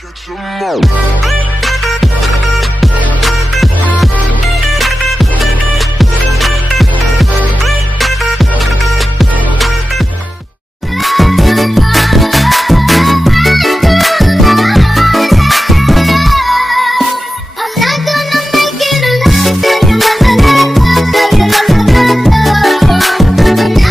Catch 'em all.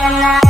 Telah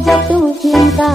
jatuh cinta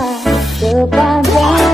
kepadanya